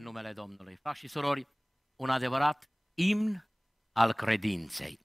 în numele Domnului. Frați și surori, un adevărat imn al credinței.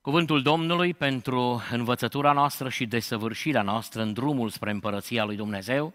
Cuvântul Domnului pentru învățătura noastră și desăvârșirea noastră în drumul spre împărăția lui Dumnezeu,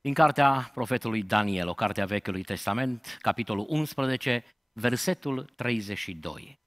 din cartea profetului Daniel, o carte a Vechiului Testament, capitolul 11, versetul 32.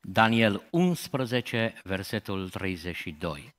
Daniel 11, versetul 32.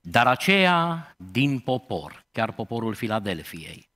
Dar aceea din popor, chiar poporul Filadelfiei,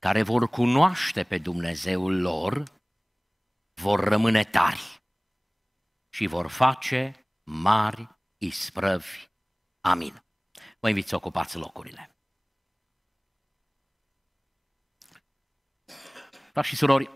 care vor cunoaște pe Dumnezeul lor, vor rămâne tari și vor face mari isprăvi. Amin. Vă invit să ocupați locurile. Frați și surori,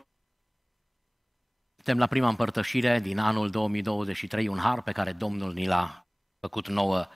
suntem la prima împărtășire din anul 2023, un har pe care Domnul ni l-a făcut nouă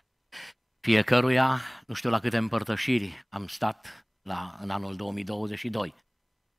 fiecăruia. Nu știu la câte împărtășiri am stat la, în anul 2022.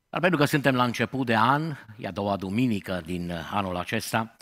Dar pentru că suntem la început de an, e a doua duminică din anul acesta,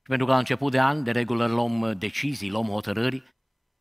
și pentru că la început de an, de regulă, luăm decizii, luăm hotărâri,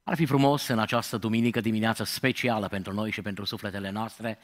ar fi frumos în această duminică dimineață specială pentru noi și pentru sufletele noastre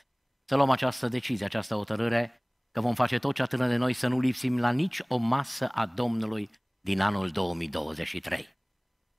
să luăm această decizie, această hotărâre, că vom face tot ce atârnă de noi să nu lipsim la nici o masă a Domnului din anul 2023.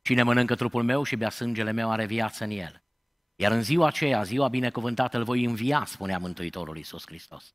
Cine mănâncă trupul meu și bea sângele meu are viață în el. Iar în ziua aceea, ziua binecuvântată, îl voi învia, spunea Mântuitorul Iisus Hristos.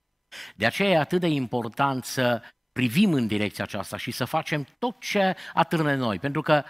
De aceea e atât de important să privim în direcția aceasta și să facem tot ce atârnă de noi, pentru că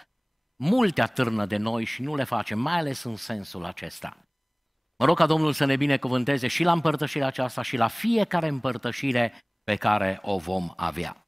multe atârnă de noi și nu le facem, mai ales în sensul acesta. Mă rog ca Domnul să ne binecuvânteze și la împărtășirea aceasta și la fiecare împărtășire pe care o vom avea.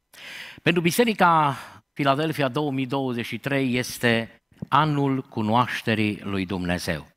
Pentru Biserica Filadelfia 2023 este anul cunoașterii lui Dumnezeu.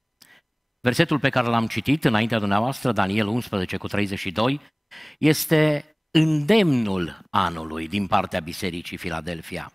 Versetul pe care l-am citit înaintea dumneavoastră, Daniel 11 cu 32, este îndemnul anului din partea Bisericii Filadelfia.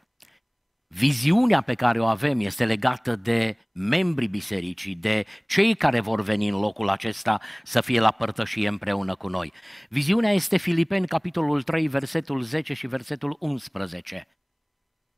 Viziunea pe care o avem este legată de membrii bisericii, de cei care vor veni în locul acesta să fie la părtășie împreună cu noi. Viziunea este Filipeni, capitolul 3, versetul 10 și versetul 11.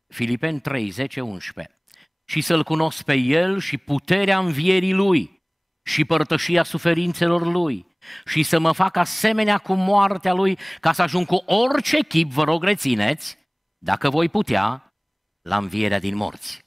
Filipeni 3, 10, 11. Și să-L cunosc pe El și puterea învierii Lui și părtășia suferințelor Lui și să mă fac asemenea cu moartea Lui ca să ajung cu orice chip, vă rog rețineți, dacă voi putea, la învierea din morți.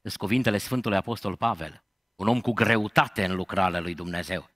Sunt cuvintele Sfântului Apostol Pavel, un om cu greutate în lucrarea lui Dumnezeu.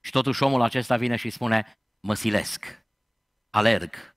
Și totuși omul acesta vine și spune, mă silesc, alerg,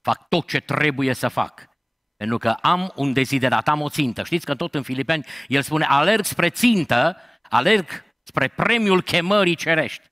fac tot ce trebuie să fac, pentru că am un deziderat, am o țintă. Știți că tot în Filipeni el spune, alerg spre țintă, alerg spre premiul chemării cerești,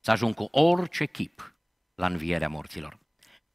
să ajung cu orice chip la învierea morților.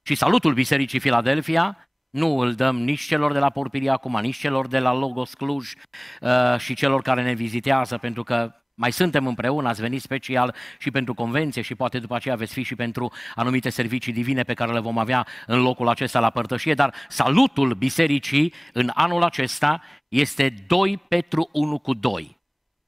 Și salutul Bisericii Filadelfia nu îl dăm nici celor de la Porpiria acum, nici celor de la Logos Cluj uh, și celor care ne vizitează, pentru că mai suntem împreună, ați venit special și pentru convenție și poate după aceea veți fi și pentru anumite servicii divine pe care le vom avea în locul acesta la părtășie, dar salutul bisericii în anul acesta este 2 Petru 1 cu 2.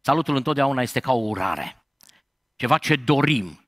Salutul întotdeauna este ca o urare, ceva ce dorim.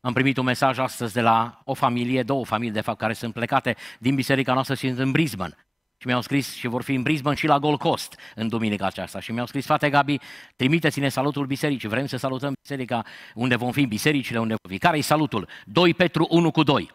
Am primit un mesaj astăzi de la o familie, două familii de fapt, care sunt plecate din biserica noastră și sunt în Brisbane. Și mi-au scris și vor fi în Brisbane și la Gold Coast în duminica aceasta. Și mi-au scris, frate Gabi, trimiteți-ne salutul bisericii. Vrem să salutăm biserica unde vom fi, bisericile unde vom fi. Care e salutul? 2 Petru 1 cu 2.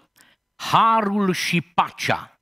Harul și pacea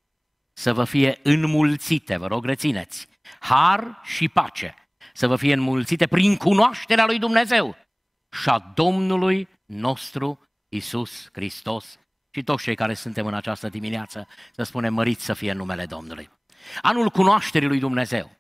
să vă fie înmulțite, vă rog rețineți. Har și pace să vă fie înmulțite prin cunoașterea lui Dumnezeu și a Domnului nostru Isus Hristos și toți cei care suntem în această dimineață să spunem mărit să fie numele Domnului. Anul cunoașterii lui Dumnezeu.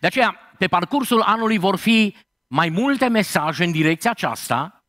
De aceea, pe parcursul anului vor fi mai multe mesaje în direcția aceasta,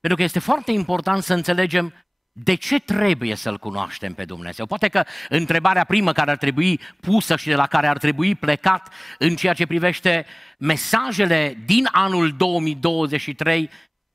pentru că este foarte important să înțelegem de ce trebuie să-L cunoaștem pe Dumnezeu? Poate că întrebarea primă care ar trebui pusă și de la care ar trebui plecat în ceea ce privește mesajele din anul 2023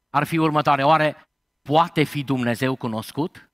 ar fi următoare. Oare poate fi Dumnezeu cunoscut?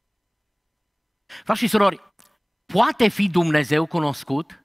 Frați și surori, poate fi Dumnezeu cunoscut?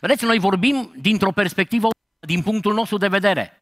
Vedeți, noi vorbim dintr-o perspectivă, din punctul nostru de vedere.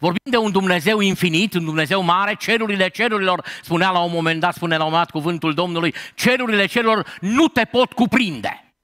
Vorbim de un Dumnezeu infinit, un Dumnezeu mare, cerurile cerurilor, spunea la un moment dat, spune la un moment dat cuvântul Domnului, cerurile cerurilor nu te pot cuprinde.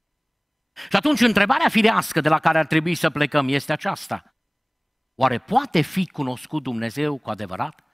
Și atunci întrebarea firească de la care ar trebui să plecăm este aceasta. Oare poate fi cunoscut Dumnezeu cu adevărat?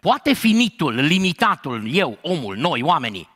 Poate finitul, limitatul, eu, omul, noi, oamenii,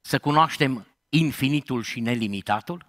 să cunoaștem infinitul și nelimitatul?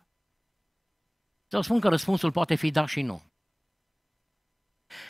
Să spun că răspunsul poate fi da și nu.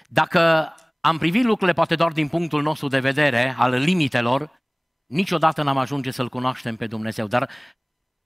Dacă am privit lucrurile poate doar din punctul nostru de vedere al limitelor, niciodată n-am ajunge să-L cunoaștem pe Dumnezeu. Dar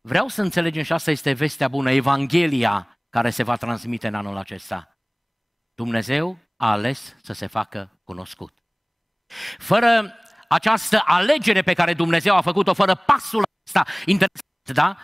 vreau să înțelegem și asta este vestea bună, Evanghelia care se va transmite în anul acesta. Dumnezeu a ales să se facă cunoscut. Fără această alegere pe care Dumnezeu a făcut-o, fără pasul ăsta interesant, da?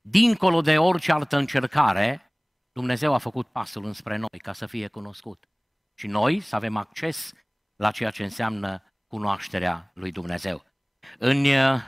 Dincolo de orice altă încercare, Dumnezeu a făcut pasul înspre noi ca să fie cunoscut. Și noi să avem acces la ceea ce înseamnă cunoașterea lui Dumnezeu. În uh,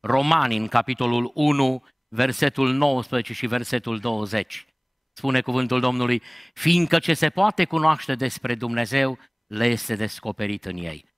Romani, în capitolul 1, versetul 19 și versetul 20, spune cuvântul Domnului, fiindcă ce se poate cunoaște despre Dumnezeu, le este descoperit în ei.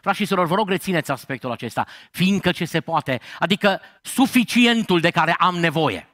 Frați și surori, vă rog rețineți aspectul acesta, fiindcă ce se poate, adică suficientul de care am nevoie.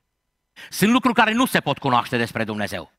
Sunt lucruri care nu se pot cunoaște despre Dumnezeu.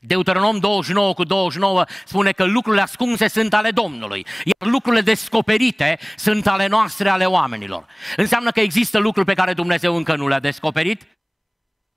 Deuteronom 29 cu 29 spune că lucrurile ascunse sunt ale Domnului, iar lucrurile descoperite sunt ale noastre, ale oamenilor. Înseamnă că există lucruri pe care Dumnezeu încă nu le-a descoperit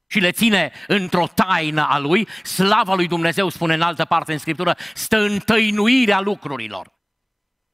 și le ține într-o taină a Lui. Slava lui Dumnezeu, spune în altă parte în Scriptură, stă în tăinuirea lucrurilor.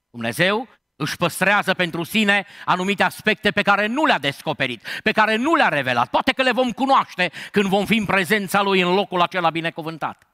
Dumnezeu își păstrează pentru sine anumite aspecte pe care nu le-a descoperit, pe care nu le-a revelat. Poate că le vom cunoaște când vom fi în prezența Lui în locul acela binecuvântat.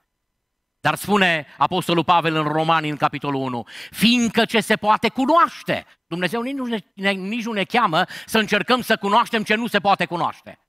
Dar spune Apostolul Pavel în Romani, în capitolul 1, fiindcă ce se poate cunoaște. Dumnezeu nici nu ne, nici nu ne cheamă să încercăm să cunoaștem ce nu se poate cunoaște.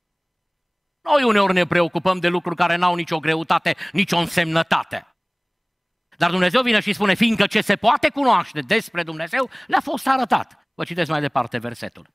Noi uneori ne preocupăm de lucruri care n-au nicio greutate, nicio însemnătate. Dar Dumnezeu vine și spune, fiindcă ce se poate cunoaște despre Dumnezeu, le-a fost arătat. Vă citesc mai departe versetul.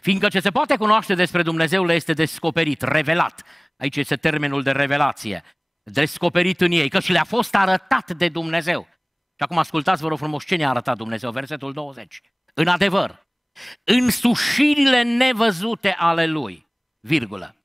Fiindcă ce se poate cunoaște despre Dumnezeu le este descoperit, revelat. Aici este termenul de revelație. Descoperit în ei, că și le-a fost arătat de Dumnezeu. Și acum ascultați, vă rog frumos, ce ne-a arătat Dumnezeu, versetul 20. În adevăr, însușirile nevăzute ale Lui, virgulă,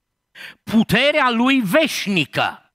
puterea Lui veșnică.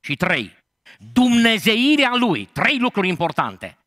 Și trei, Dumnezeirea Lui. Trei lucruri importante.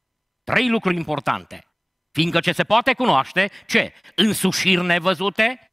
Trei lucruri importante. Fiindcă ce se poate cunoaște, ce? Însușiri nevăzute,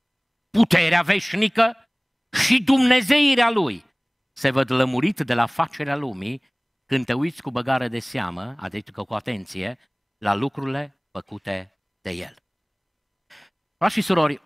puterea veșnică și Dumnezeirea Lui. Se văd lămurit de la facerea lumii când te uiți cu băgare de seamă, adică cu atenție, la lucrurile făcute de El. Frați și surori,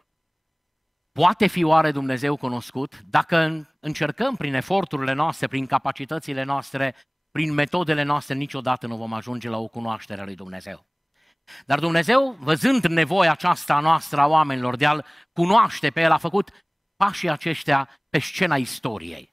Poate fi oare Dumnezeu cunoscut dacă încercăm prin eforturile noastre, prin capacitățile noastre, prin metodele noastre, niciodată nu vom ajunge la o cunoaștere a lui Dumnezeu. Dar Dumnezeu, văzând nevoia aceasta a noastră a oamenilor de a-L cunoaște pe El, a făcut pașii aceștia pe scena istoriei.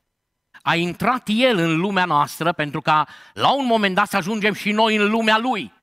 A intrat El în lumea noastră pentru ca la un moment dat să ajungem și noi în lumea Lui.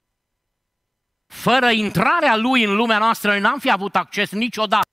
Fără intrarea Lui în lumea noastră, noi n-am fi avut acces niciodată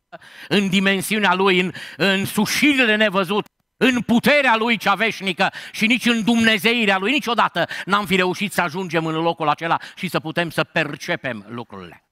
în dimensiunea Lui, în, în sușirile nevăzute, în puterea Lui cea veșnică și nici în Dumnezeirea Lui. Niciodată n-am fi reușit să ajungem în locul acela și să putem să percepem lucrurile.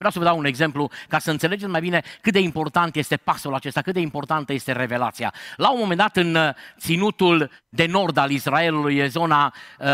Vreau să vă dau un exemplu ca să înțelegeți mai bine cât de important este pasul acesta, cât de importantă este revelația. La un moment dat în uh, ținutul de nord al Israelului, e zona uh,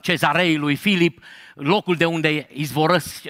cezarei lui Filip, locul de unde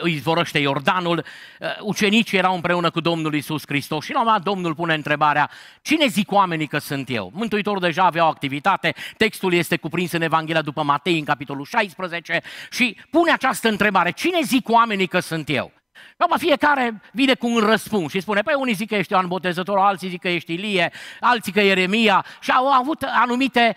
izvorăște Iordanul, uh, ucenicii erau împreună cu Domnul Isus Hristos și la un moment dat Domnul pune întrebarea, cine zic oamenii că sunt eu? Mântuitorul deja avea o activitate, textul este cuprins în Evanghelia după Matei, în capitolul 16, și pune această întrebare, cine zic oamenii că sunt eu? Acum fiecare vine cu un răspuns și spune, păi unii zic că ești Ioan Botezătorul, alții zic că ești Ilie, alții că Ieremia și au avut anumite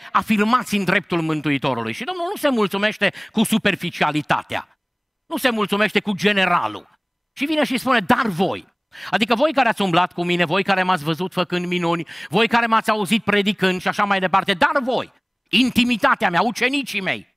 afirmații în dreptul Mântuitorului. Și Domnul nu se mulțumește cu superficialitatea, nu se mulțumește cu generalul. Și vine și spune, dar voi, Adică voi care ați umblat cu mine, voi care m-ați văzut făcând minuni, voi care m-ați auzit predicând și așa mai departe, dar voi, intimitatea mea, ucenicii mei,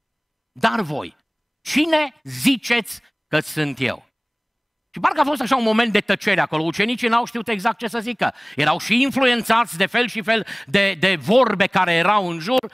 dar voi, cine ziceți că sunt eu? Și parcă a fost așa un moment de tăcere acolo. Ucenicii n-au știut exact ce să zică. Erau și influențați de fel și fel de, de vorbe care erau în jur.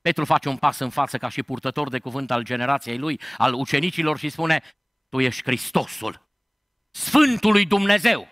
Petru face un pas în față ca și purtător de cuvânt al generației lui, al ucenicilor și spune, tu ești Hristosul, Sfântul lui Dumnezeu.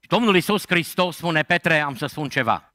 Și Domnul Iisus Hristos spune, Petre, am să spun ceva,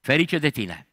ferice de tine,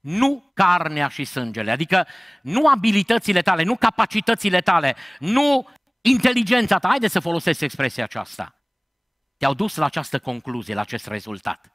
nu carnea și sângele, adică nu abilitățile tale, nu capacitățile tale, nu inteligența ta, haide să folosesc expresia aceasta, te-au dus la această concluzie, la acest rezultat.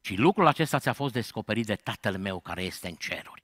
Și lucrul acesta ți-a fost descoperit de Tatăl meu care este în ceruri.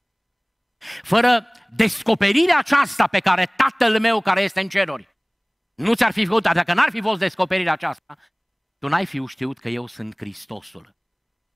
Fără descoperirea aceasta pe care Tatăl meu care este în ceruri, nu ți-ar fi făcut, dacă n-ar fi fost descoperirea aceasta, tu n-ai fi știut că eu sunt Hristosul,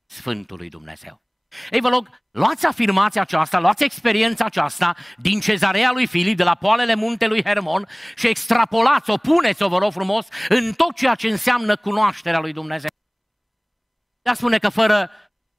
Sfântului Dumnezeu. Ei, vă rog, luați afirmația aceasta, luați experiența aceasta din cezarea lui Filip, de la poalele muntelui Hermon și extrapolați-o, puneți-o, vă rog frumos, în tot ceea ce înseamnă cunoașterea lui Dumnezeu. Ea spune că fără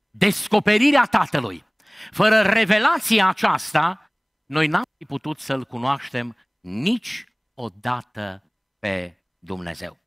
descoperirea Tatălui, fără revelația aceasta, noi n-am fi putut să-L cunoaștem niciodată pe Dumnezeu.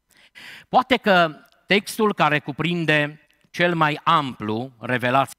Poate că textul care cuprinde cel mai amplu revelație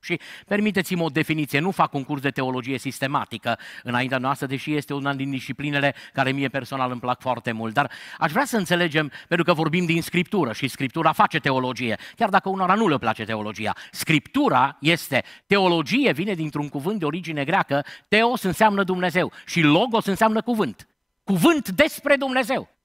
și permiteți-mi o definiție, nu fac un curs de teologie sistematică înaintea noastră, deși este una din disciplinele care mie personal îmi plac foarte mult, dar aș vrea să înțelegem, pentru că vorbim din Scriptură și Scriptura face teologie, chiar dacă unora nu le place teologia. Scriptura este, teologie vine dintr-un cuvânt de origine greacă, teos înseamnă Dumnezeu și logos înseamnă cuvânt. Cuvânt despre Dumnezeu.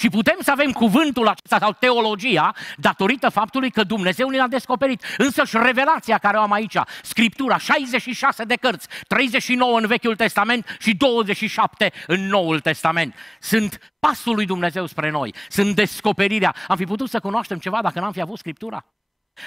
Și putem să avem cuvântul acesta sau teologia datorită faptului că Dumnezeu ne-a descoperit. Însă și revelația care o am aici, Scriptura, 66 de cărți, 39 în Vechiul Testament și 27 în Noul Testament. Sunt pasul lui Dumnezeu spre noi, sunt descoperirea. Am fi putut să cunoaștem ceva dacă n-am fi avut Scriptura?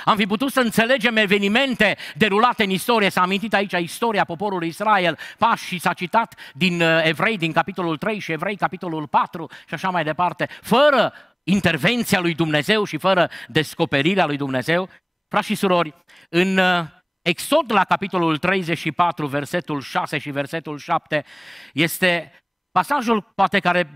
Am fi putut să înțelegem evenimente derulate în istorie, s-a amintit aici istoria poporului Israel, pași și s-a citat din uh, Evrei, din capitolul 3 și Evrei, capitolul 4 și așa mai departe, fără intervenția lui Dumnezeu și fără descoperirea lui Dumnezeu. Frați și surori, în uh, Exod la capitolul 34, versetul 6 și versetul 7, este Pasajul poate care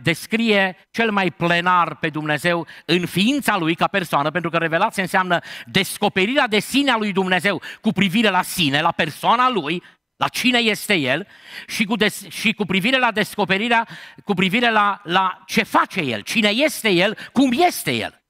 descrie cel mai plenar pe Dumnezeu în ființa lui ca persoană, pentru că revelația înseamnă descoperirea de sine a lui Dumnezeu cu privire la sine, la persoana lui, la cine este el și cu, des, și cu privire la descoperirea, cu privire la, la ce face el, cine este el, cum este el.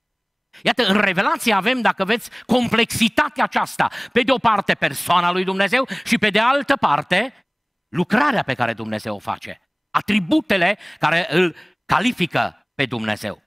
Iată, în revelație avem, dacă veți, complexitatea aceasta. Pe de o parte persoana lui Dumnezeu și pe de altă parte lucrarea pe care Dumnezeu o face atributele care îl califică pe Dumnezeu.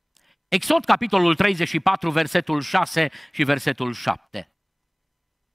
Exod, capitolul 34, versetul 6 și versetul 7.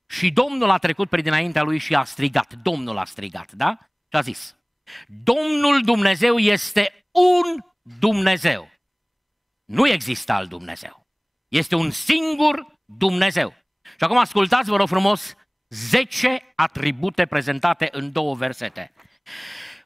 Și Domnul a trecut pe dinaintea lui și a strigat. Domnul a strigat, da? Și a zis, Domnul Dumnezeu este un Dumnezeu. Nu există alt Dumnezeu. Este un singur Dumnezeu. Și acum ascultați, vă rog frumos, 10 atribute prezentate în două versete.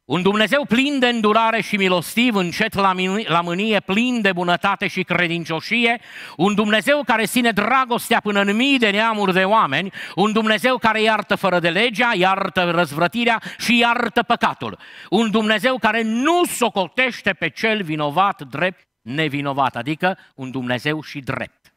Un Dumnezeu plin de îndurare și milostiv, încet la, la mânie, plin de bunătate și credincioșie, un Dumnezeu care ține dragostea până în mii de neamuri de oameni, un Dumnezeu care iartă fără de legea, iartă răzvrătirea și iartă păcatul, un Dumnezeu care nu socotește pe cel vinovat drept nevinovat, adică un Dumnezeu și drept.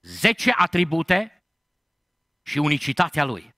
Zece atribute și unicitatea Lui.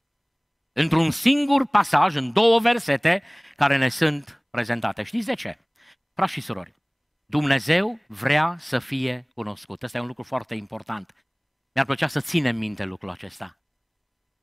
Într-un singur pasaj, în două versete, care ne sunt prezentate. Știți de ce? Frați și surori, Dumnezeu vrea să fie cunoscut. Asta e un lucru foarte important. Mi-ar plăcea să ținem minte lucrul acesta.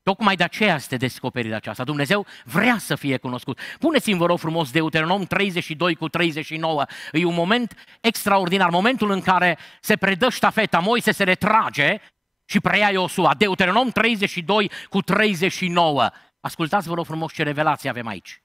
Tocmai de aceea este descoperirea aceasta. Dumnezeu vrea să fie cunoscut. Puneți-mi, vă rog frumos, Deuteronom 32 cu 39. E un moment extraordinar, momentul în care se predă ștafeta, Moise se retrage și preia Iosua. Deuteronom 32 cu 39. Ascultați, vă rog frumos, ce revelație avem aici.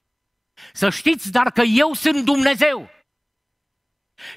Să știți dar că eu sunt Dumnezeu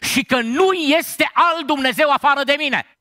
și că nu este alt Dumnezeu afară de mine.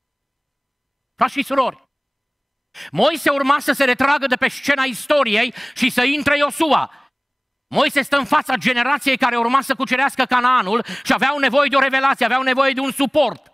Frați și surori, Moise urma să se retragă de pe scena istoriei și să intre Iosua. Moise stă în fața generației care urma să cucerească Canaanul și aveau nevoie de o revelație, aveau nevoie de un suport.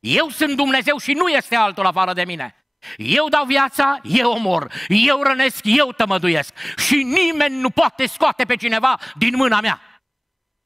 Eu sunt Dumnezeu și nu este altul afară de mine. Eu dau viața, eu omor, eu rănesc, eu tămăduiesc și nimeni nu poate scoate pe cineva din mâna mea.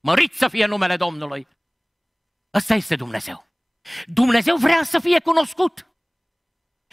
Mărit să fie numele Domnului. Ăsta este Dumnezeu. Dumnezeu vrea să fie cunoscut.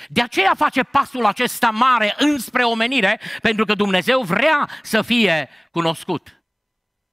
De aceea face pasul acesta mare înspre omenire, pentru că Dumnezeu vrea să fie cunoscut.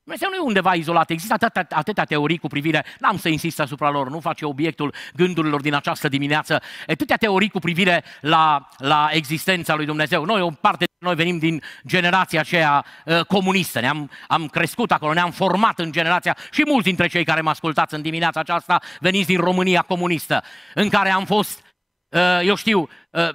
Dumnezeu nu e undeva izolat. Există atâtea, atâtea teorii cu privire, n-am să insist asupra lor, nu face obiectul gândurilor din această dimineață, atâtea teorii cu privire la, la existența lui Dumnezeu. Noi, o parte de noi venim din generația aceea uh, comunistă, ne-am am crescut acolo, ne-am format în generația și mulți dintre cei care mă ascultați în dimineața aceasta veniți din România comunistă, în care am fost, uh, eu știu, uh,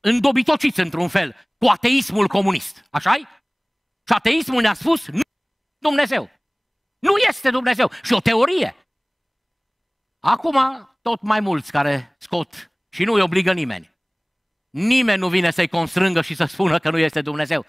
îndobitociți într-un fel cu ateismul comunist. Așa-i? Și ateismul ne-a spus, nu Dumnezeu. Nu este Dumnezeu. Și o teorie. Acum, tot mai mulți care scot și nu îi obligă nimeni. Nimeni nu vine să-i constrângă și să spună că nu este Dumnezeu.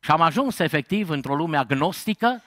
Și am ajuns efectiv într-o lume agnostică,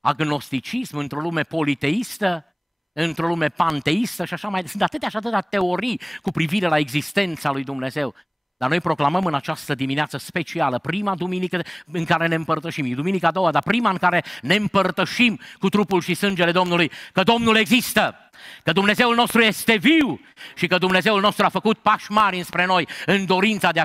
agnosticism, într-o lume politeistă, într-o lume panteistă și așa mai Sunt atâtea și atâtea teorii cu privire la existența lui Dumnezeu. Dar noi proclamăm în această dimineață specială, prima duminică în care ne împărtășim, e duminica a doua, dar prima în care ne împărtășim cu trupul și sângele Domnului, că Domnul există, că Dumnezeul nostru este viu și că Dumnezeul nostru a făcut pași mari înspre noi în dorința de a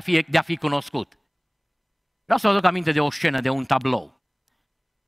fi, de a fi cunoscut. Vreau să vă aduc aminte de o scenă, de un tablou.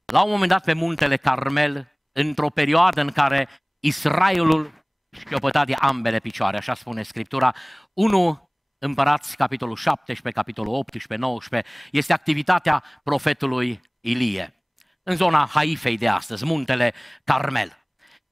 La un moment dat pe muntele Carmel, într-o perioadă în care Israelul șchiopăta de ambele picioare, așa spune Scriptura, unul Împărați, capitolul 17, capitolul 18, 19, este activitatea profetului Ilie, în zona Haifei de astăzi, muntele Carmel.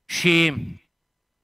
Și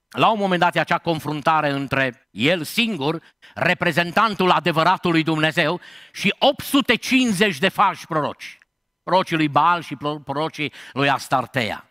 la un moment dat acea confruntare între el singur, reprezentantul adevăratului Dumnezeu, și 850 de falși proroci, prorocii lui Baal și prorocii lui Astartea.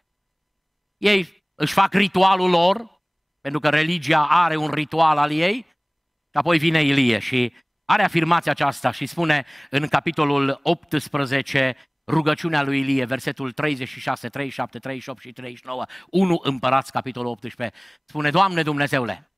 Ei își fac ritualul lor, pentru că religia are un ritual al ei, și apoi vine Ilie și are afirmația aceasta și spune în capitolul 18 rugăciunea lui Ilie, versetul 36, 37, 38 și 39, 1 împărați, capitolul 18, spune, Doamne Dumnezeule,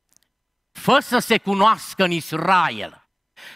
fă să se cunoască în Israel,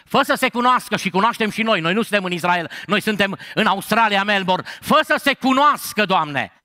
Fă să se cunoască și cunoaștem și noi, noi nu suntem în Israel, noi suntem în Australia, Melbourne. Fă să se cunoască, Doamne,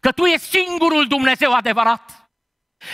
că Tu ești singurul Dumnezeu adevărat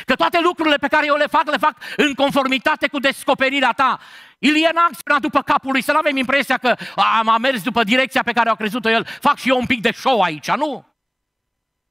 Că toate lucrurile pe care eu le fac, le fac în conformitate cu descoperirea ta. Ilie n-a acționat după capul lui, să nu avem impresia că am, am mers după direcția pe care a crezut-o el, fac și eu un pic de show aici, nu?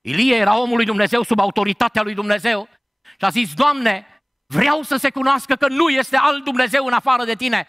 Ilie era omul lui Dumnezeu, sub autoritatea lui Dumnezeu și a zis, Doamne, vreau să se cunoască că nu este alt Dumnezeu în afară de tine.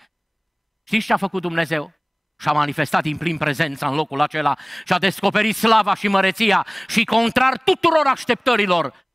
Știți ce a făcut Dumnezeu? și-a manifestat din plin prezența în locul acela și a descoperit slava și măreția și contrar tuturor așteptărilor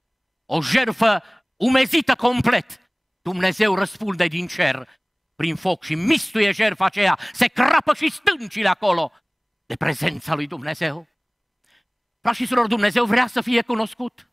o jerfă umezită complet. Dumnezeu răspunde din cer prin foc și mistuie jertfa aceea, se crapă și stâncile acolo de prezența lui Dumnezeu. Frați și surori, Dumnezeu vrea să fie cunoscut.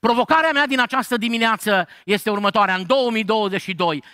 Provocarea mea din această dimineață este următoarea. În 2022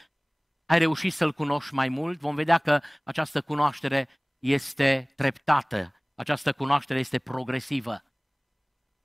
ai reușit să-L cunoști mai mult? Vom vedea că această cunoaștere este treptată, această cunoaștere este progresivă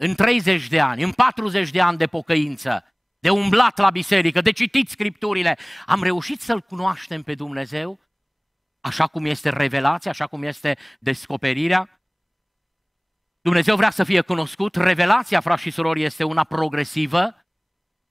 în 30 de ani, în 40 de ani de pocăință, de umblat la biserică, de citit scripturile, am reușit să-L cunoaștem pe Dumnezeu, așa cum este revelația, așa cum este descoperirea. Dumnezeu vrea să fie cunoscut, revelația, frați și surori, este una progresivă.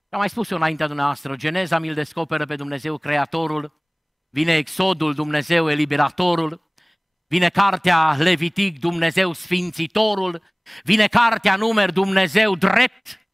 Am mai spus eu înaintea dumneavoastră, Geneza mi-l descoperă pe Dumnezeu Creatorul, vine Exodul, Dumnezeu Eliberatorul, vine cartea Levitic, Dumnezeu Sfințitorul, Vine cartea numer Dumnezeu drept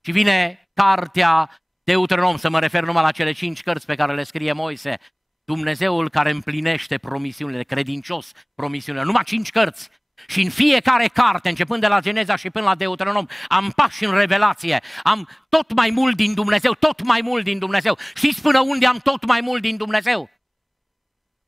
și vine cartea Deuteronom, să mă refer numai la cele cinci cărți pe care le scrie Moise. Dumnezeul care împlinește promisiunile, credincios promisiunile. Numai cinci cărți. Și în fiecare carte, începând de la Geneza și până la Deuteronom, am pași în revelație, am tot mai mult din Dumnezeu, tot mai mult din Dumnezeu. Știți până unde am tot mai mult din Dumnezeu?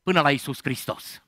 Până la Isus Hristos.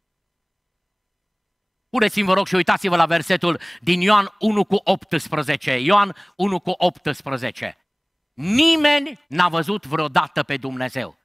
Puneți-mi, vă rog, și uitați-vă la versetul din Ioan 1 cu 18. Ioan 1 cu 18. Nimeni n-a văzut vreodată pe Dumnezeu.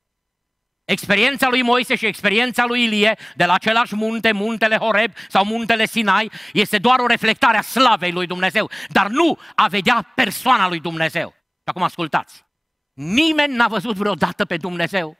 Experiența lui Moise și experiența lui Ilie de la același munte, muntele Horeb sau muntele Sinai, este doar o reflectare a slavei lui Dumnezeu, dar nu a vedea persoana lui Dumnezeu. Și acum ascultați. Nimeni n-a văzut vreodată pe Dumnezeu.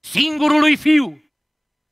Singurul lui Fiu,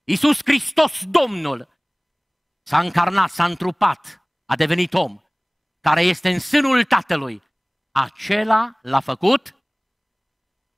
Iisus Hristos Domnul, s-a încarnat, s-a întrupat, a devenit om, care este în sânul Tatălui, acela l-a făcut.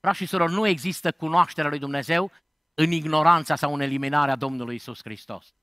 Frați și surori, nu există cunoașterea lui Dumnezeu în ignoranța sau în eliminarea Domnului Isus Hristos.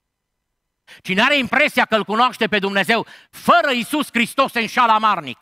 Cine are impresia că îl cunoaște pe Dumnezeu, fără Isus Hristos se înșală amarnic.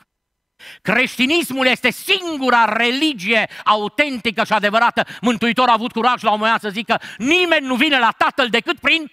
Creștinismul este singura religie autentică și adevărată. Mântuitor a avut curaj la un moment să zică nimeni nu vine la Tatăl decât prin,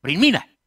prin mine.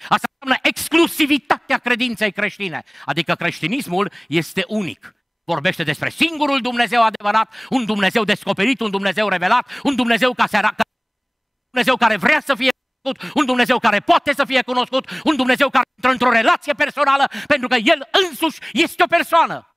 Asta înseamnă exclusivitatea credinței creștine. Adică creștinismul este unic. Vorbește despre singurul Dumnezeu adevărat, un Dumnezeu descoperit, un Dumnezeu revelat, un Dumnezeu, ca se un Dumnezeu care vrea să fie cunoscut, un Dumnezeu care poate să fie cunoscut, un Dumnezeu care intră într-o relație personală, pentru că El însuși este o persoană.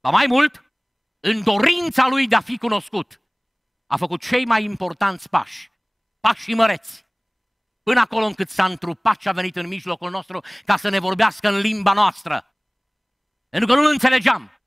Ba mai mult, în dorința Lui de a fi cunoscut, a făcut cei mai importanți pași, pași măreți, până acolo încât s-a întrupat și a venit în mijlocul nostru ca să ne vorbească în limba noastră. Pentru că nu-L înțelegeam.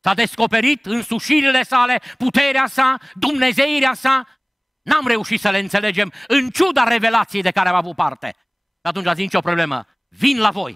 S-a descoperit însușirile sale, puterea sa, dumnezeirea sa, N-am reușit să le înțelegem în ciuda revelației de care am avut parte. Și atunci a zis nicio problemă, vin la voi.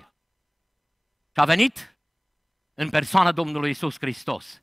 Și a venit în persoana Domnului Isus Hristos,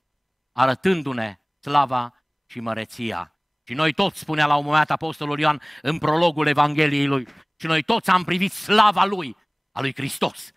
arătându-ne slava și măreția. Și noi toți, spunea la un moment Apostolul Ioan în prologul Evangheliei lui, și noi toți am privit slava lui, a lui Hristos,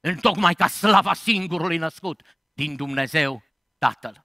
în tocmai ca slava singurului născut din Dumnezeu Tatăl.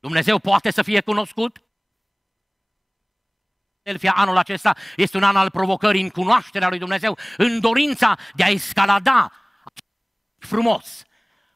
Dumnezeu poate să fie cunoscut? Philadelphia anul acesta este un an al provocării în cunoașterea lui Dumnezeu, în dorința de a escalada frumos.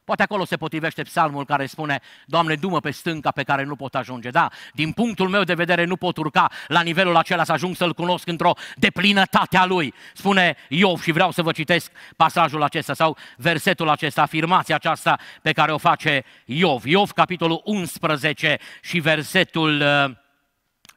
Poate acolo se potrivește psalmul care spune, Doamne, dumă pe stânca pe care nu pot ajunge. Da, din punctul meu de vedere nu pot urca la nivelul acela să ajung să-L cunosc într-o deplinătate a Lui. Spune Iov și vreau să vă citesc pasajul acesta sau versetul acesta, afirmația aceasta pe care o face Iov. Iov, capitolul 11 și versetul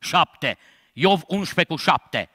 7. Uh, Iov 11 cu 7.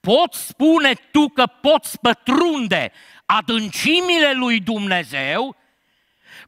Poți spune tu că poți pătrunde adâncimile lui Dumnezeu,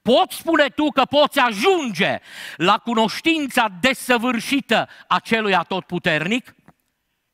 poți spune tu că poți ajunge la cunoștința desăvârșită a celui atotputernic?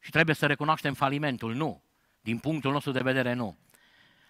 Și trebuie să recunoaștem falimentul, nu. Din punctul nostru de vedere, nu.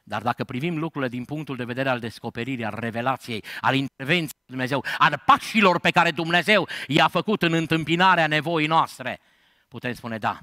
Dar dacă privim lucrurile din punctul de vedere al descoperirii, al revelației, al intervenției Dumnezeu, al pașilor pe care Dumnezeu i-a făcut în întâmpinarea nevoii noastre, putem spune da,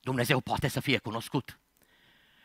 Dumnezeu poate să fie cunoscut.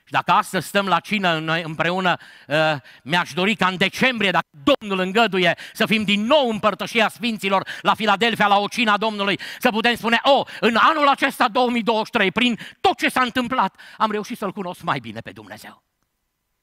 Și dacă astăzi stăm la cină noi împreună, uh, mi-aș dori ca în decembrie, dacă Domnul îngăduie, să fim din nou împărtășia Sfinților la Filadelfia, la Ocina Domnului, să putem spune, oh, în anul acesta 2023, prin tot ce s-a întâmplat, am reușit să-L cunosc mai bine pe Dumnezeu.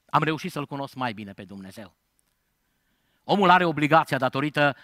Am reușit să-L cunosc mai bine pe Dumnezeu. Omul are obligația datorită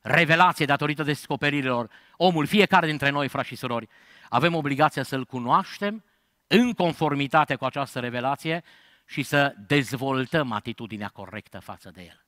revelație datorită descoperirilor. Omul, fiecare dintre noi, frați și surori, avem obligația să-L cunoaștem în conformitate cu această revelație și să dezvoltăm atitudinea corectă față de El.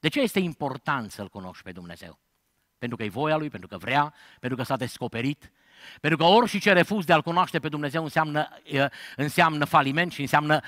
De ce este important să-L cunoști pe Dumnezeu? Pentru că e voia Lui, pentru că vrea, pentru că s-a descoperit, pentru că orice ce refuz de a-L cunoaște pe Dumnezeu înseamnă, înseamnă faliment și înseamnă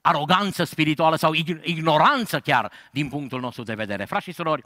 aroganță spirituală sau ignoranță chiar din punctul nostru de vedere. Frați și surori,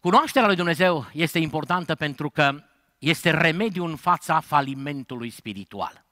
Cunoașterea lui Dumnezeu este importantă pentru că este remediu în fața falimentului spiritual.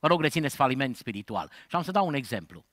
Vă rog, rețineți faliment spiritual. Și am să dau un exemplu.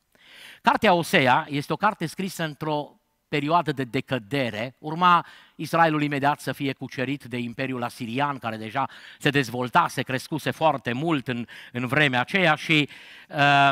Cartea Osea este o carte scrisă într-o perioadă de decădere. Urma Israelul imediat să fie cucerit de Imperiul Asirian, care deja se dezvoltase, crescuse foarte mult în, în vremea aceea și uh,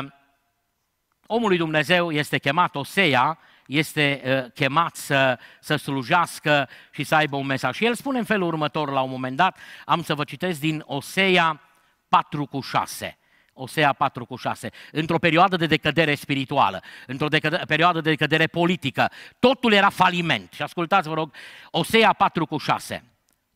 omul lui Dumnezeu este chemat Osea este uh, chemat să, să slujească și să aibă un mesaj. Și el spune în felul următor la un moment dat, am să vă citesc din Osea 4 cu 6. Osea 4 cu 6, într-o perioadă de decădere spirituală, într-o decădere, perioadă de decădere politică, totul era faliment. Și ascultați, vă rog, Osea 4 cu 6.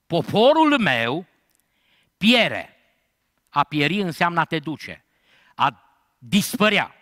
Poporul meu piere. A pieri înseamnă a te duce, a dispărea.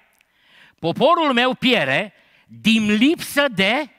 Poporul meu piere din lipsă de...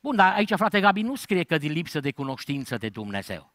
Bun, dar aici, frate Gabi, nu scrie că din lipsă de cunoștință de Dumnezeu.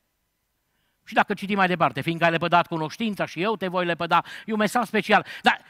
Și dacă citim mai departe, fiindcă ai lepădat cunoștința și eu te voi lepăda, e un mesaj special. Dar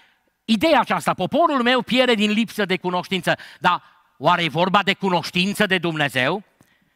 ideea aceasta, poporul meu pierde din lipsă de cunoștință. Dar oare e vorba de cunoștință de Dumnezeu?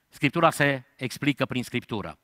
Scriptura se explică prin Scriptură.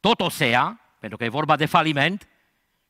Tot Osea, pentru că e vorba de faliment,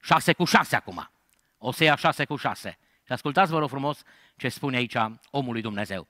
6 cu 6 acum. Osea 6 cu 6. Și ascultați, vă rog frumos, ce spune aici omului Dumnezeu.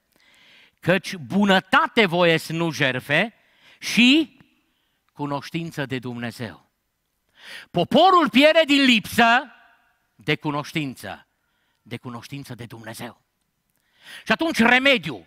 Căci bunătate voiesc nu jerfe și cunoștință de Dumnezeu. Poporul pierde din lipsă de cunoștință, de cunoștință de Dumnezeu. Și atunci remediu.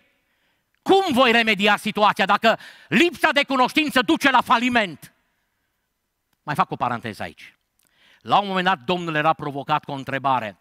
Cum voi remedia situația dacă lipsa de cunoștință duce la faliment? Mai fac o paranteză aici. La un moment dat, Domnul era provocat cu o întrebare.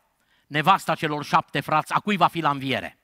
Nevasta celor șapte frați, a cui va fi la înviere?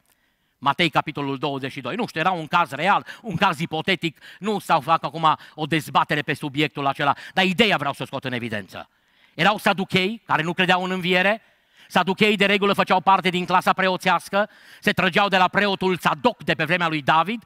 Matei, capitolul 22. Nu știu, era un caz real, un caz ipotetic, nu stau fac acum o dezbatere pe subiectul acela, dar ideea vreau să o scot în evidență. Erau saduchei care nu credeau în înviere, saducheii de regulă făceau parte din clasa preoțească, se trăgeau de la preotul Tzadok de pe vremea lui David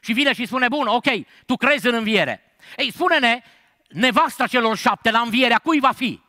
și vine și spune, bun, ok, tu crezi în înviere. Ei, spune-ne, nevasta celor șapte la înviere, a cui va fi?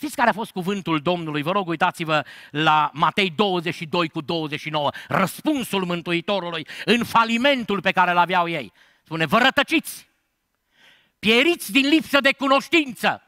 Știți care a fost cuvântul Domnului? Vă rog, uitați-vă la Matei 22 cu 29, răspunsul Mântuitorului în falimentul pe care îl aveau ei. Spune, vă rătăciți, pieriți din lipsă de cunoștință,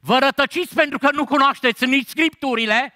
vă rătăciți pentru că nu cunoașteți nici Scripturile.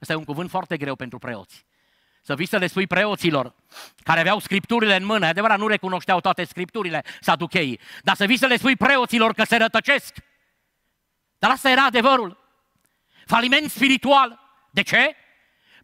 Ăsta e un cuvânt foarte greu pentru preoți. Să vii să le spui preoților care aveau scripturile în mână, adevărat, nu recunoșteau toate scripturile saducheii, dar să vii să le spui preoților că se rătăcesc. Dar asta era adevărul. Faliment spiritual. De ce?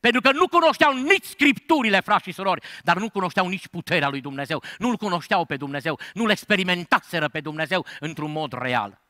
Pentru că nu cunoșteau nici scripturile, frați și surori, dar nu cunoșteau nici puterea lui Dumnezeu. Nu-L cunoșteau pe Dumnezeu, nu-L experimentaseră pe Dumnezeu într-un mod real.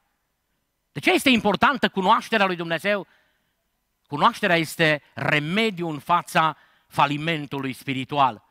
De ce este importantă cunoașterea lui Dumnezeu? Cunoașterea este remediu în fața falimentului spiritual.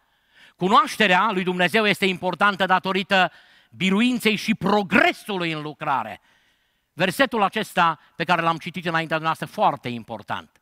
Cunoașterea lui Dumnezeu este importantă datorită biruinței și progresului în lucrare. Versetul acesta pe care l-am citit înaintea noastră, foarte important.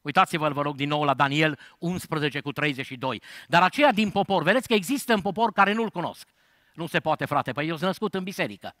Uitați-vă, vă rog, din nou la Daniel 11 cu 32. Dar aceia din popor, vedeți că există în popor care nu-L cunosc. Nu se poate, frate, păi eu sunt născut în biserică.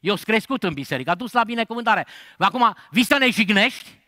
Eu sunt crescut în biserică, a dus la binecuvântare. Acum, vii să ne jignești?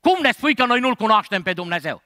Cum ne spui că noi nu-L cunoaștem pe Dumnezeu?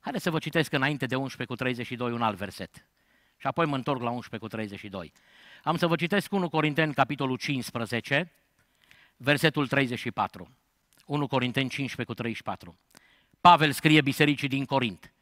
Haideți să vă citesc înainte de 11 cu 32 un alt verset. Și apoi mă întorc la 11 cu 32. Am să vă citesc 1 Corinteni, capitolul 15, versetul 34. 1 Corinteni 15 cu 34. Pavel scrie bisericii din Corint.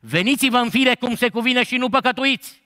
Veniți-vă în fire cum se cuvine și nu păcătuiți,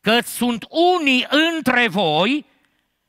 că sunt unii între voi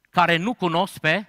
care nu cunosc pe...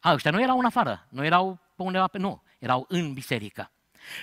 A, ăștia nu erau în afară, nu erau pe undeva pe... Nu, erau în biserică.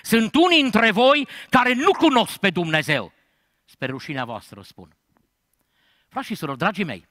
Sunt unii între voi care nu cunosc pe Dumnezeu. Spre rușinea voastră spun. Frați și surori, dragii mei,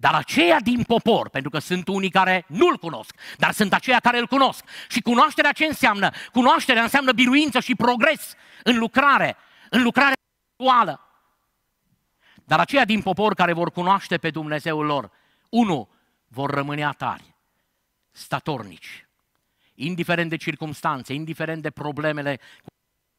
dar aceia din popor, pentru că sunt unii care nu-L cunosc, dar sunt aceia care îl cunosc. Și cunoașterea ce înseamnă? Cunoașterea înseamnă biruință și progres în lucrare, în lucrare spirituală. Dar aceia din popor care vor cunoaște pe Dumnezeul lor, unu, vor rămâne tari, statornici, indiferent de circumstanțe, indiferent de problemele cu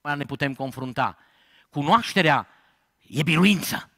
care ne putem confrunta. Cunoașterea e biruință.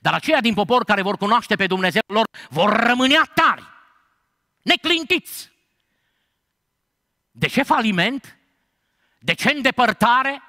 Dar aceia din popor care vor cunoaște pe Dumnezeu lor vor rămâne tari, neclintiți. De ce faliment? De ce îndepărtare?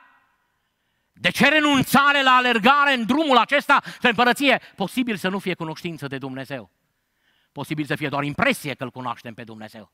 De ce renunțare la alergare în drumul acesta pe împărăție? Posibil să nu fie cunoștință de Dumnezeu. Posibil să fie doar impresie că îl cunoaștem pe Dumnezeu.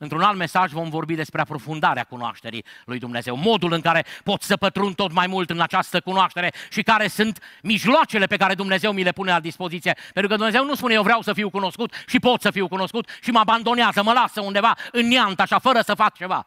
Într-un alt mesaj vom vorbi despre aprofundarea cunoașterii lui Dumnezeu, modul în care pot să pătrund tot mai mult în această cunoaștere și care sunt mijloacele pe care Dumnezeu mi le pune la dispoziție. Pentru că Dumnezeu nu spune eu vreau să fiu cunoscut și pot să fiu cunoscut și mă abandonează, mă lasă undeva în neant, așa, fără să fac ceva.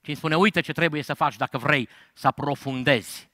Și îmi spune, uite ce trebuie să faci dacă vrei să aprofundezi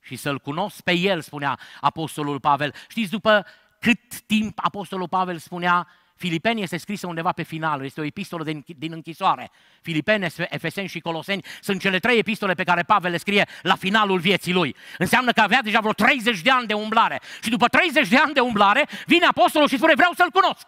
și să-L cunosc pe El, spunea Apostolul Pavel. Știți, după cât timp Apostolul Pavel spunea, Filipeni este scrisă undeva pe final, este o epistolă din, din închisoare. Filipeni, Efeseni și Coloseni sunt cele trei epistole pe care Pavel le scrie la finalul vieții lui. Înseamnă că avea deja vreo 30 de ani de umblare. Și după 30 de ani de umblare, vine apostolul și spune, vreau să-l cunosc.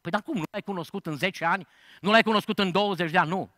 Păi dar cum, nu l-ai cunoscut în 10 ani? Nu l-ai cunoscut în 20 de ani? Nu.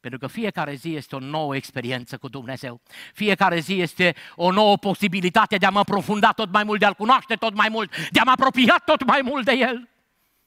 Pentru că fiecare zi este o nouă experiență cu Dumnezeu. Fiecare zi este o nouă posibilitate de a mă aprofunda tot mai mult, de a-L cunoaște tot mai mult, de a mă apropia tot mai mult de El.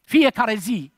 Fiecare zi.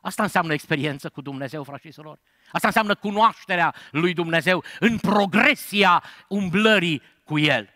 Asta înseamnă experiență cu Dumnezeu, frați și surori. Asta înseamnă cunoașterea lui Dumnezeu în progresia umblării cu El.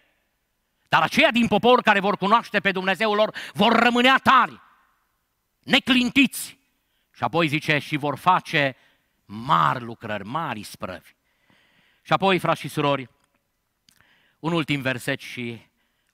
Dar aceia din popor care vor cunoaște pe Dumnezeul lor vor rămâne tari, neclintiți. Și apoi zice, și vor face mari lucrări, mari sprăvi. Și apoi, frați și surori, un ultim verset și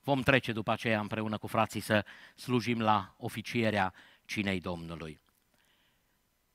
vom trece după aceea împreună cu frații să slujim la oficierea cinei Domnului.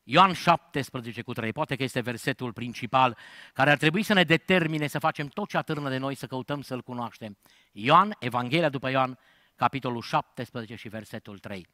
Ioan 17 cu 3, poate că este versetul principal care ar trebui să ne determine să facem tot ce atârnă de noi, să căutăm să-L cunoaștem. Ioan, Evanghelia după Ioan, capitolul 17 și versetul 3.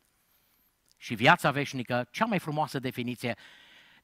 Și viața veșnică, cea mai frumoasă definiție.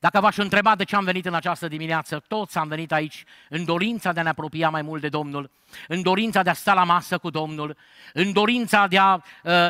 Dacă v-aș întreba de ce am venit în această dimineață, toți am venit aici în dorința de a ne apropia mai mult de Domnul, în dorința de a sta la masă cu Domnul, în dorința de a uh,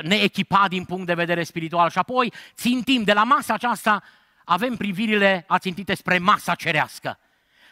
ne echipa din punct de vedere spiritual și apoi țintim de la masa aceasta avem privirile ațintite spre masa cerească,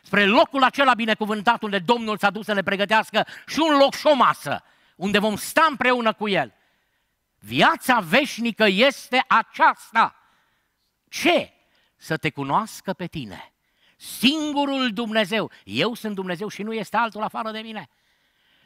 spre locul acela binecuvântat unde Domnul s-a dus să ne pregătească și un loc și o masă, unde vom sta împreună cu El. Viața veșnică este aceasta. Ce? Să te cunoască pe tine. Singurul Dumnezeu. Eu sunt Dumnezeu și nu este altul afară de mine.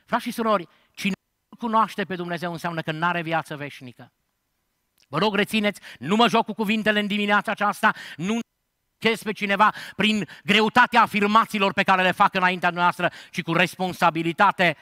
Frați și surori, cine nu cunoaște pe Dumnezeu înseamnă că nu are viață veșnică. Vă rog, rețineți, nu mă joc cu cuvintele în dimineața aceasta, nu chez pe cineva prin greutatea afirmațiilor pe care le fac înaintea noastră, ci cu responsabilitate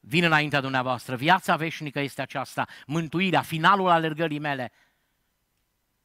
vin înaintea dumneavoastră. Viața veșnică este aceasta, mântuirea, finalul alergării mele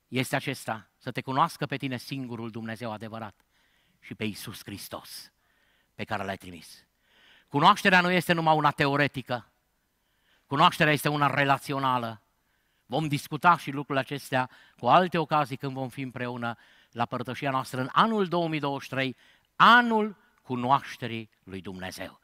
este acesta, să te cunoască pe tine singurul Dumnezeu adevărat și pe Iisus Hristos pe care l-ai trimis. Cunoașterea nu este numai una teoretică, cunoașterea este una relațională, Vom discuta și lucrurile acestea cu alte ocazii când vom fi împreună la părtășia noastră în anul 2023, anul cunoașterii lui Dumnezeu.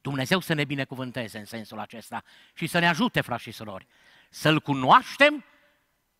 Dumnezeu să ne binecuvânteze în sensul acesta și să ne ajute, frați și surori, să-L cunoaștem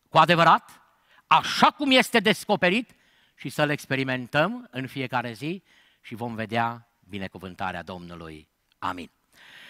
cu adevărat, așa cum este descoperit și să-L experimentăm în fiecare zi și vom vedea binecuvântarea Domnului. Amin.